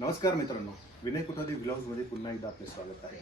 नमस्कार मित्रांनो विनय कुठादी मध्ये पुन्हा एकदा आपले स्वागत आहे.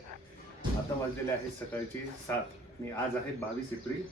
आता वाजलेले आहे सकाळची सात. आणि आज आहे बावीस एप्रिल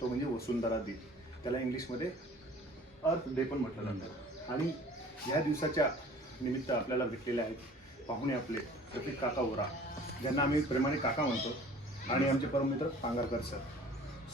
तो म्हणजे वसुंधरा दिन. त्याला इंग्लिशमध्ये अर्थ डे पण म्हटलं जातं. आणि ह्या दिवसाच्या निमित्त आपल्याला भेटलेले आहेत पाहुणे आपले प्रतीक काका ओरा ज्यांना आम्ही प्रेमाने काका म्हणतो आणि आमचे परममित्र पांगारकर सर.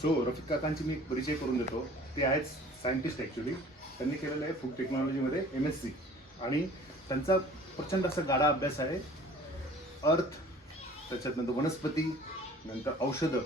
सो रफिक काकांची मी एक परिचय करून देतो. ते आहेत सायंटिस्ट ॲक्च्युली त्यांनी केलेलं आहे फूड टेक्नॉलॉजीमध्ये एम एस सी आणि त्यांचा प्रचंड असा गाडा अभ्यास आहे. अर्थ त्याच्यात नंतर वनस्पती नंतर औषधं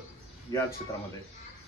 या क्षेत्रामध्ये.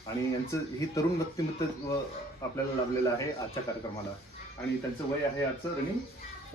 आणि यांचं ही तरुण व्यक्तिमत्व आपल्याला लाभलेलं आहे आजच्या कार्यक्रमाला. आणि त्यांचं वय आहे आजचं running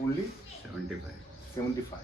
only seventy five seventy five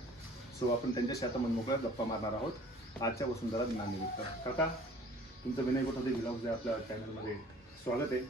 so आपण त्यांच्याशी आता मनमोकळ्या गप्पा मारणार आहोत. आजच्या वसुंधरा दिनानिमित्त काका तुमचं विनय गोठवते व्हिलॉग्स आपल्या चॅनलमध्ये स्वागत आहे.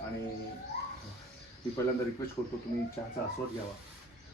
आणि मी पहिल्यांदा रिक्वेस्ट करतो तुम्ही चहाचा आस्वाद घ्यावा.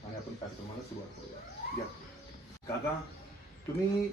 आणि आपण कार्यक्रमाला सुरुवात करूया. घ्या काका तुम्ही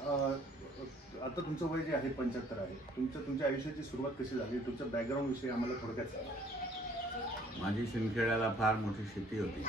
आता तुमचं वय जे आहे पंच्याहत्तर आहे. तुमच्या तुमच्या आयुष्याची सुरुवात कशी झाली? तुमच्या बॅकग्राऊंड विषयी आम्हाला थोडक्यात सांगा. माझी शिंदखेड्याला फार मोठी शेती होती.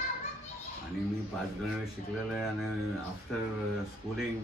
आणि मी पाच गण शिकलेलो आहे आणि आफ्टर स्कूलिंग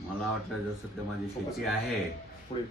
मला वाटलं जसं की माझी शेती आहे पुढे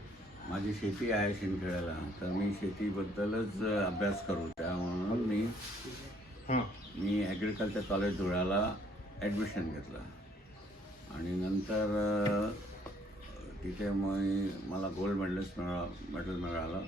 माझी शेती आहे शिंदखेड्याला. तर मी शेतीबद्दलच अभ्यास करू. त्या म्हणून मी हां मी ॲग्रिकल्चर कॉलेज धुळ्याला ॲडमिशन घेतलं. आणि नंतर तिथे मग मला गोल्ड मेडलिस्ट मिळा मेडल मिळालं.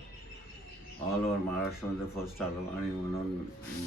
ऑल ओव्हर महाराष्ट्रामध्ये फर्स्ट आलो. आणि म्हणून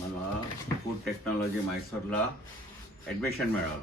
मला फूड टेक्नॉलॉजी म्हैसूरला ॲडमिशन मिळालं.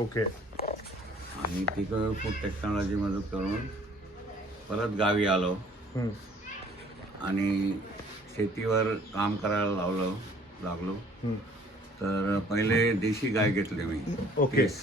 ओके. आणि तिथं फूड टेक्नॉलॉजीमध्ये करून परत गावी आलो. आणि शेतीवर काम करायला लावलं. लागलो. तर पहिले देशी गाय घेतली मी. ओके. तीस.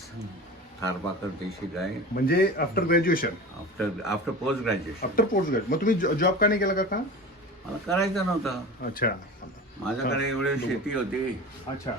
थारपाकर देशी गाय. म्हणजे after graduation after after post graduation after post graduate मग तुम्ही जॉब का नाही केला काका मला करायचं नव्हतं. अच्छा. माझ्याकडे एवढी शेती होती. अच्छा.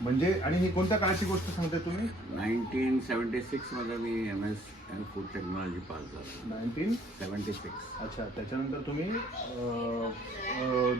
म्हणजे आणि ही कोणत्या काळाची गोष्ट सांगते तुम्ही? नाईन्टीन सेवन्टी सिक्समध्ये मी M S N food technology pass झालो. नाईन्टीन? Seventy six. अच्छा. त्याच्यानंतर तुम्ही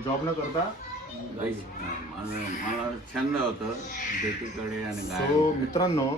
जॉब न करता मला मला छंद होतं शेतीकडे आणि सो मित्रांनो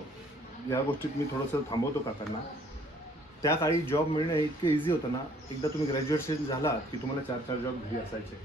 या गोष्टीत मी थोडंसं थांबवतो काकांना त्या काळी जॉब मिळणं इतकं इझी होतं ना एकदा तुम्ही ग्रॅज्युएशन झाला की तुम्हाला चार चार जॉब घरी असायचे.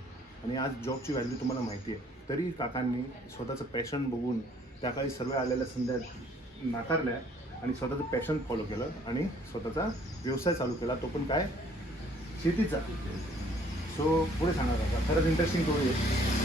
आणि आज जॉबची व्हॅल्यू तुम्हाला माहिती आहे. तरी काकांनी स्वतःचं पॅशन बघून त्या काळी सर्व आलेल्या संध्या नाकारल्या आणि स्वतःचं पॅशन फॉलो केलं आणि स्वतःचा व्यवसाय चालू केला. तो पण काय? शेतीचा. सो पुढे सांगा काका. खरंच इंटरेस्टिंग नाही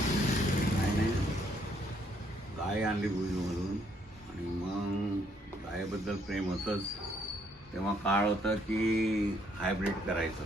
गाय आणली भुईमधून आणि मग गायबद्दल प्रेम होतंच. तेव्हा काळ होता की हायब्रिड करायचं.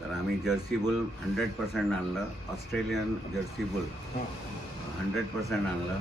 तर आम्ही जर्सी बुल हंड्रेड पर्सेंट आणलं. Australian Jersey bull hundred percent आणलं.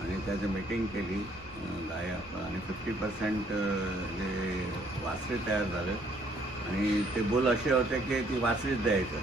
आणि त्याचं मीटिंग केली गाय आणि फिफ्टी पर्सेंट जे वासरे तयार झाले. आणि ते बुल असे होते की ती वासरीच द्यायचं.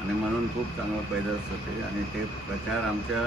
आणि म्हणून खूप चांगलं पैदास होते. आणि ते प्रचार आमच्या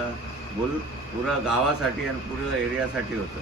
बुल पुरा गावासाठी आणि पुऱ्या एरियासाठी होतं.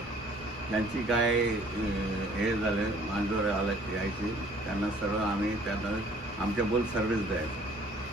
त्यांची अं, हे झाले मांजोर आलं यायची. त्यांना सर्व आम्ही त्यांना आमच्या बुल सर्व्हिस द्यायचं.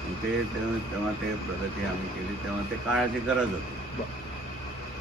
आणि ते तेव्हा ते प्रगती आम्ही केली. तेव्हा ते काळाची गरज होती.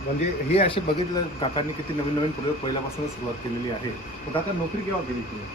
म्हणजे हे असे बघितलं काकांनी किती नवीन नवीन प्रयोग पहिल्यापासूनच सुरुवात केलेली आहे. पण काका नोकरी केव्हा केली तुम्ही?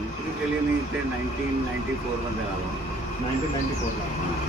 नोकरी केली मी ते नाईन्टीन नाईन्टी फोरमध्ये आलो. नाईन्टीन नाईन्टी फोरला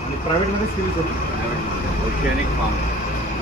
आणि प्रायव्हेटमध्येच केली होती. प्रायव्हेटमध्ये ओशियानिक फार्म.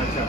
अच्छा.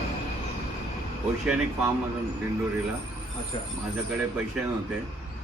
ओशियानिक फार्ममधून दिंडोरीला. अच्छा. माझ्याकडे पैसे नव्हते.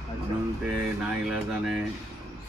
म्हणून ते ना इलाजाने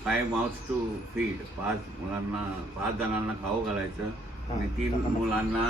फाय माउथ्स टू फीड पाच मुलांना पाच जणांना खाऊ घालायचं आणि तीन मुलांना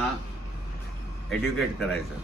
एज्युकेट करायचं.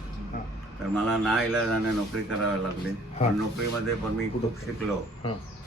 तर मला ना इलाजाने नोकरी करावी लागली. पण नोकरीमध्ये पण मी खूप शिकलो.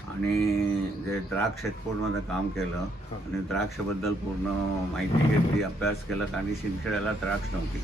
आणि जे द्राक्ष एक्सपोर्टमध्ये काम केलं. आणि द्राक्षबद्दल पूर्ण माहिती घेतली अभ्यास केला कारण शिंदखेड्याला द्राक्ष नव्हती.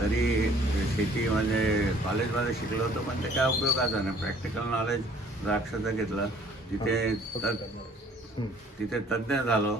तरी शेतीमध्ये कॉलेजमध्ये शिकलो होतो पण ते काय उपयोगाचं नाही प्रॅक्टिकल नॉलेज द्राक्षाचं घेतलं. तिथे तिथे तज्ज्ञ झालो.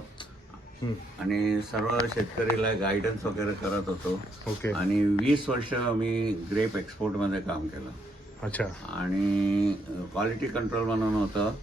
आणि सर्व शेतकरीला गायडन्स वगैरे करत होतो. ओके. आणि वीस वर्ष मी ग्रेप एक्सपोर्टमध्ये काम केलं. अच्छा. आणि क्वालिटी कंट्रोल म्हणून होतं.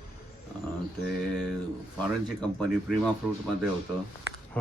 ते फॉरेनची कंपनी प्रिमा फ्रूटमध्ये होतं.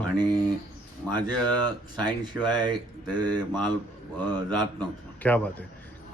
आणि माझ्या सायन्सशिवाय ते माल जात नव्हतं. क्या बात आहे.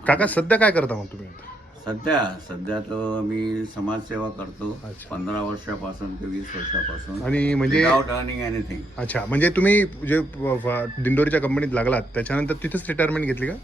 काका सध्या काय करता मग तुम्ही आता? सध्या सध्या तर मी समाजसेवा करतो. अच्छा. पंधरा वर्षापासून ते वीस वर्षापासून. आणि म्हणजे विदाउट अर्निंग एनिथिंग अच्छा म्हणजे तुम्ही जे व- व- दिंडोरीच्या कंपनीत लागलात त्याच्यानंतर तिथेच रिटायरमेंट घेतली का?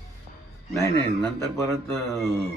नाही नाही. नंतर परत अं,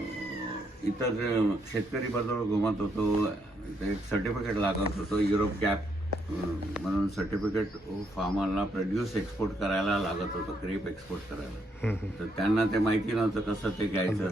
इतर शेतकरी बाजूला घुमत होतो. ते एक सर्टिफिकेट लागत होतं. युरोप गॅप म्हणून सर्टिफिकेट फार्मरला प्रोड्यूस एक्सपोर्ट करायला लागत होतं क्रेप एक्सपोर्ट करायला. तर त्यांना ते माहिती नव्हतं कसं ते घ्यायचं.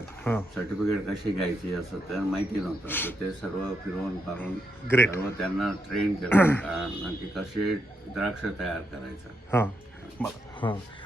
सर्टिफिकेट कशी घ्यायची असं त्यांना माहिती नव्हतं. तर ते सर्व फिरवून फारून ग्रेट सर्व त्यांना ट्रेन केलं की कसे द्राक्ष तयार करायचं.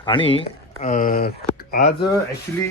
आणि आज ॲक्च्युली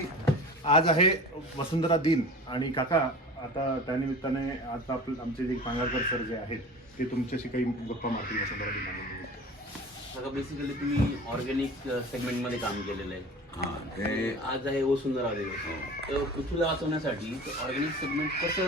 आज आहे वसुंधरा दिन. आणि काका आता त्यानिमित्ताने आता आपलं आमचे जे पांगारकर सर जे आहेत ते तुमच्याशी काही गप्पा मारतील वसुंधरा दिनानिमित्त सगळं बेसिकली तुम्ही ऑर्गॅनिक सेगमेंटमध्ये काम केलेलं आहे. हां ते आज आहे दिवस. हो. तर पृथ्वीला वाचवण्यासाठी ऑर्गॅनिक सेगमेंट कसं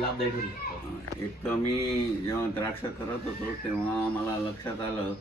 लाभदायी ठरू शकतं हां, एक तर मी जेव्हा द्राक्ष करत होतो तेव्हा मला लक्षात आलं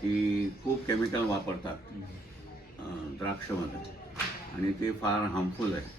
की खूप केमिकल वापरतात अं, द्राक्षमध्ये. आणि ते फार हार्मफुल आहे.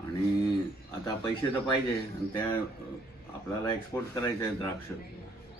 आणि आता पैसे तर पाहिजे आणि त्या आपल्याला एक्सपोर्ट करायचे आहे द्राक्ष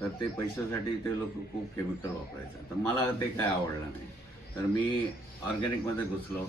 तर ते पैशासाठी ते लोक खूप केमिकल वापरायचं. तर मला ते काय आवडलं नाही. तर मी ऑर्गॅनिकमध्ये घुसलो.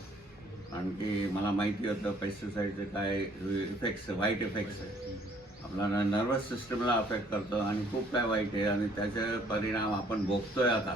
कारण की मला माहिती होतं पेस्टिसाईडचे काय इफेक्ट्स वाईट इफेक्ट्स आहे आपला नर्वस सिस्टमला अफेक्ट करतं आणि खूप काय वाईट आहे. आणि त्याचे परिणाम आपण भोगतोय आता.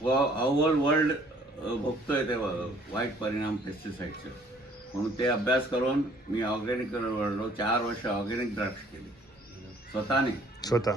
व ओव्हर वर्ल्ड भोगतोय ते वाईट परिणाम पेस्टिसाईडचे म्हणून ते अभ्यास करून मी ऑर्गॅनिककडे वळलो चार वर्ष ऑर्गॅनिक द्राक्ष केली. स्वतःने. स्वतः.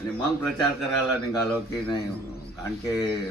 आणि मग प्रचार करायला निघालो की नाही कारण की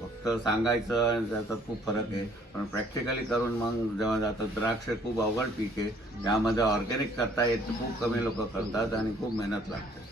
फक्त सांगायचं आणि त्याच्यात खूप फरक आहे. पण प्रॅक्टिकली करून मग जेव्हा जातं द्राक्ष खूप अवघड पीक आहे. त्यामध्ये ऑर्गॅनिक करता येत खूप कमी लोक करतात आणि खूप मेहनत लागते.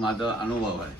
माझा अनुभव आहे.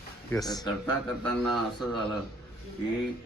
करता करताना असं झालं की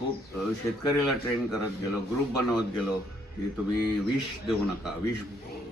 खूप अं, शेतकरीला ट्रेन करत गेलो ग्रुप बनवत गेलो की तुम्ही विष देऊ नका विष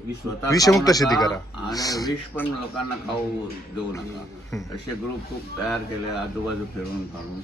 विषमुक्त शेती करा. आणि विष पण लोकांना खाऊ देऊ नका. असे ग्रुप खूप तयार केले आजूबाजू फिरून काढून.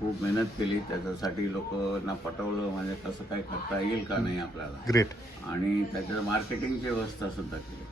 खूप मेहनत केली त्याच्यासाठी लोकांना पटवलं म्हणजे कसं काय करता येईल का नाही आपल्याला. ग्रेट आणि त्याच्या मार्केटिंगची व्यवस्था सुद्धा केली.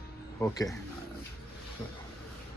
ओके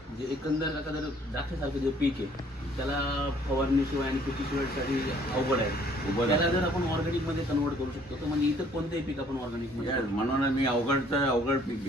म्हणजे एकंदर जर द्राक्षासारखं जे पीक आहे त्याला फवारणीशिवाय आणि पेस्टिसाईडसाठी अवघड आहे. उभं त्याला. जर आपण ऑर्गॅनिकमध्ये कन्वर्ट करू शकतो तर म्हणजे इतर कोणतेही पीक आपण ऑर्गॅनिकमध्ये Yes, म्हणून मी अवघडचं अवघड पीक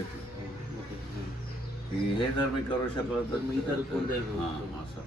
ओके. की हे जर मी करू शकलो तर मग इतर कोणत्याही- हां असं.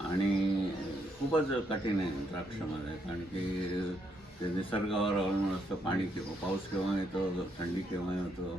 आणि खूपच कठीण आहे द्राक्षामध्ये कारण की ते निसर्गावर अवलंबून असतं. पाणी केव्हा पाऊस केव्हा येतो थंडी केव्हा येतो.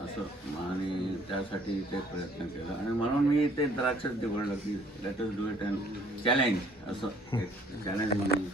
असं. आणि त्यासाठी ते प्रयत्न केला. आणि म्हणून मी ते द्राक्षच निवडलं की let's do it and challenge असं. एक चॅलेंज म्हणून.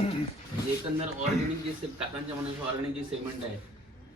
म्हणजे एकंदर ऑर्गॅनिक जे से- काकांच्या मनाचं ऑर्गॅनिक जे सेगमेंट आहे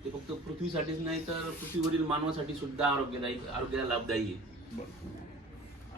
ते फक्त पृथ्वीसाठीच नाही तर पृथ्वीवरील मानवासाठी सुद्धा आरोग्यदायी आरोग्याला लाभदायी आहे.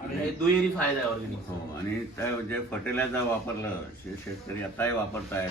आणि हे दुहेरी फायदा आहे ऑर्गॅनिक हो आणि त्या जे फर्टिलायझर वापरलं शेतकरी आताही वापरतायत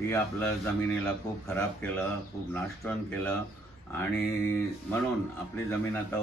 ती आपलं जमिनीला खूप खराब केलं खूप नाशवंत केलं आणि म्हणून आपली जमीन आता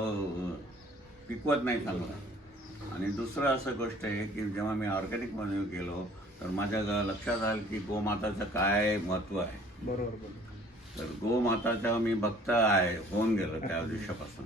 पिकवत नाही चांगलं. आणि दुसरं असं गोष्ट आहे की जेव्हा मी ऑर्गॅनिकमध्ये गेलो तर माझ्या लक्षात आलं की गोमाताचं काय महत्त्व आहे. बरोबर तर गोमाताचा मी भक्त आहे होऊन गेलो त्या दिवसापासून.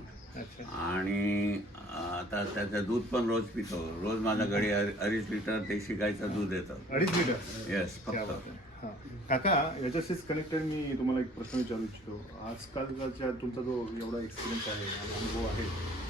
आणि आता त्याचं दूध पण रोज पितो. रोज माझ्या घरी अरी- अडीच लिटर देशी गाईचं दूध येतं. अडीच मिनिट येस फक्त. हां. काका याच्याशीच कनेक्टेड मी तुम्हाला एक प्रश्न विचारू इच्छितो. आजकालच्या तुमचा जो एवढा एक्सपिरियन्स आहे आणि अनुभव आहे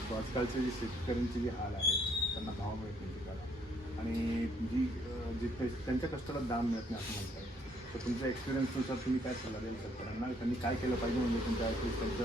तो आजकालचे जे शेतकऱ्यांचे जे हाल आहे त्यांना भाव मिळत नाही पिकाला आणि जी अं, जी ते- त्यांच्या कष्टाला दाम मिळत नाही असं म्हणतात तर तुमच्या एक्सपिरियन्सनुसार तुम्ही काय सल्ला द्याल शेतकऱ्यांना? त्यांनी काय केलं पाहिजे म्हणजे त्यांच्या ॲटलीस्ट त्यांचं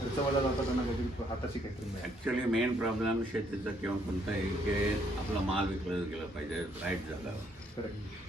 खर्च वजा जाता त्यांना काहीतरी हाताशी काहीतरी मिळेल? ॲक्च्युली मेन प्रॉब्लेम शेतीचा किंवा कोणताही की आपला माल विकला गेला पाहिजे राईट करेक्ट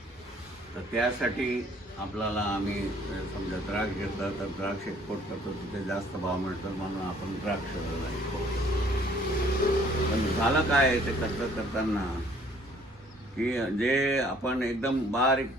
तर त्यासाठी आपल्याला आम्ही समजा द्राक्ष घेतलं तर द्राक्ष एक्सपोर्ट करतो तिथे जास्त भाव मिळतो म्हणून आपण द्राक्ष पण झालं काय ते कष्ट करताना की जे आपण एकदम बारीक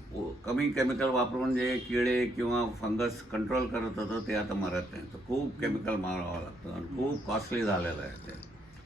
कमी केमिकल वापरून जे किडे किंवा फंगस कंट्रोल करत होतो ते आता मरत नाही. तर खूप केमिकल मारावं लागतं आणि खूप कॉस्टली झालेलं आहे ते.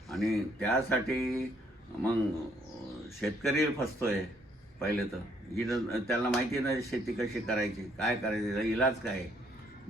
आणि त्यासाठी मग शेतकरी फसतो आहे पहिले तर. ही न- त्याला माहिती नाही शेती कशी करायची काय करायची इलाज काय?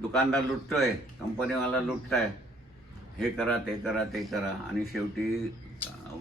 दुकानदार लुटतोय कंपनीवाला लुटताय. हे करा ते करा ते करा आणि शेवटी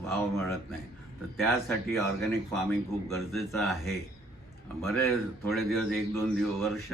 भाव मिळत नाही. तर त्यासाठी ऑर्गॅनिक फार्मिंग खूप गरजेचं आहे. बरे थोडे दिवस एक दोन दिवस वर्ष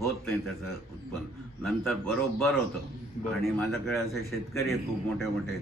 होत नाही त्याचं उत्पन्न. नंतर बरोबर होतं. आणि माझ्याकडे असे शेतकरी आहेत खूप मोठे मोठे.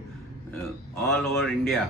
ऑल ओव्हर इंडिया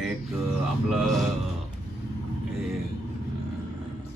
एक आपलं अं, हे अं,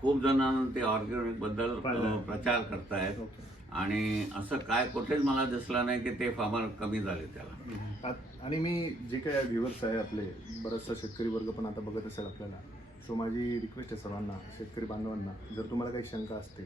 खूप जण ते ऑर्गॅनिकबद्दल प्रचार करतायत. आणि असं काय कुठेच मला दिसलं नाही की ते फार्मर कमी झाले त्याला. आणि मी जे काही व्ह्युअर्स आहे आपले बराचसा शेतकरी वर्ग पण आता बघत असेल आपल्याला. सो माझी रिक्वेस्ट आहे सर्वांना शेतकरी बांधवांना जर तुम्हाला काही शंका असते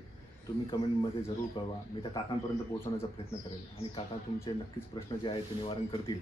तुम्ही कमेंटमध्ये जरूर कळवा. मी त्या काकांपर्यंत पोहोचवण्याचा प्रयत्न करेल. आणि काका तुमचे नक्कीच प्रश्न जे आहेत ते निवारण करतील.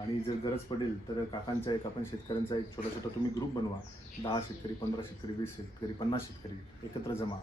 आणि जर गरज पडेल तर काकांचा एक आपण शेतकऱ्यांचा एक छोटा छोटा तुम्ही ग्रुप बनवा. दहा शेतकरी पंधरा शेतकरी वीस शेतकरी पन्नास शेतकरी एकत्र जमा.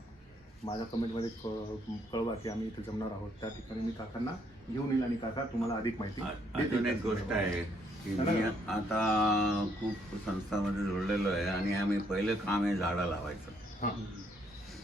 माझ्या कमेंटमध्ये कळवा की आम्ही इथे जमणार आहोत. त्या ठिकाणी मी काकांना घेऊन येईल आणि काका तुम्हाला अधिक माहिती अजून एक गोष्ट आहे की मी आता खूप संस्थामध्ये जोडलेलो आहे आणि आम्ही पहिलं काम आहे झाडं लावायचं. हां.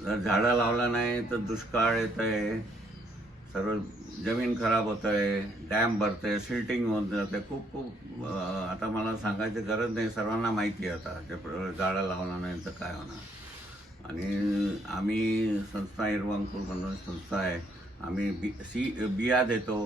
जर झाडं लावलं नाही तर दुष्काळ येत आहे सर्व जमीन खराब होत आहे डॅम भरते सिल्टिंग होत जाते. खूप खूप आता मला सांगायची गरज नाही सर्वांना माहिती आहे आता प्र- झाडं लावणार नाही तर काय होणार. आणि आम्ही संस्था हिरवांकुर म्हणून संस्था आहे. आम्ही बी सी बिया देतो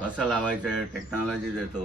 कसं लावायचं आहे टेक्नॉलॉजी देतो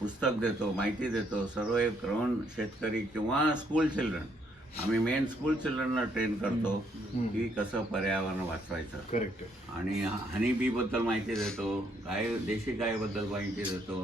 पुस्तक देतो माहिती देतो सर्व एक राहून शेतकरी किंवा स्कूल चिल्ड्रन. आम्ही मेन स्कूल चिल्ड्रनला ट्रेन करतो. की कसं पर्यावरण वाचवायचं. करेक्ट आणि हनी बी बद्दल माहिती देतो गाय देशी गायबद्दल माहिती देतो.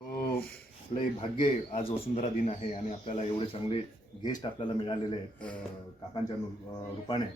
आपलं भाग्य. आज वसुंधरा दिन आहे आणि आपल्याला एवढे चांगले गेस्ट आपल्याला मिळालेले आहेत काकांच्या रूपाने.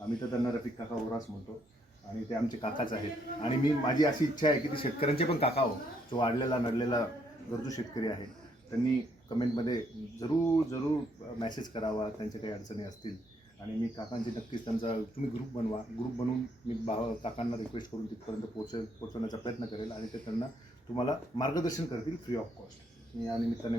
आम्ही तर त्यांना रफिक काका ओरास म्हणतो आणि ते आमचे काकाच आहेत. आणि मी माझी अशी इच्छा आहे की ते शेतकऱ्यांचे पण काका हो. जो वाढलेला नडलेला गरजू शेतकरी आहे. त्यांनी कमेंटमध्ये जरूर जरूर मॅसेज करावा त्यांच्या काही अडचणी असतील. आणि मी काकांची नक्कीच त्यांचा तुम्ही ग्रुप बनवा. ग्रुप बनवून मी बा काकांना रिक्वेस्ट करून तिथपर्यंत पोहोचेल पोहोचवण्याचा प्रयत्न करेल आणि ते त्यांना तुम्हाला मार्गदर्शन करतील फ्री ऑफ कॉस्ट मी या निमित्ताने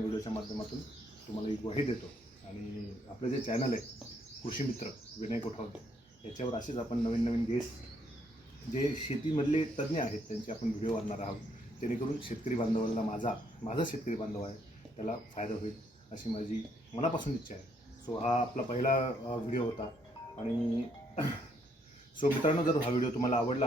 व्हिडिओच्या माध्यमातून तुम्हाला एक ग्वाही देतो. आणि आपलं जे चॅनल आहे कृषी मित्र विनय कोठावते याच्यावर असेच आपण नवीन नवीन गेस्ट जे शेतीमधले तज्ज्ञ आहेत त्यांचे आपण व्हिडिओ आणणार आहोत. जेणेकरून शेतकरी बांधवाला माझा माझा शेतकरी बांधव आहे. त्याला फायदा होईल अशी माझी मनापासून इच्छा आहे. सो हा आपला पहिला व्हिडिओ होता. आणि सो मित्रांनो जर हा व्हिडिओ तुम्हाला आवडला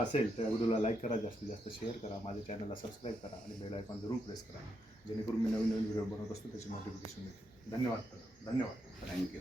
असेल तर या व्हिडिओला लाईक करा जास्तीत जास्त शेअर करा माझ्या चॅनलला सबस्क्राईब करा आणि बेल आयकॉन जरूर प्रेस करा जेणेकरून मी नवीन नवीन व्हिडिओ बनवत असतो त्याची नोटिफिकेशन मिळते. धन्यवाद. धन्यवाद. थँक्यू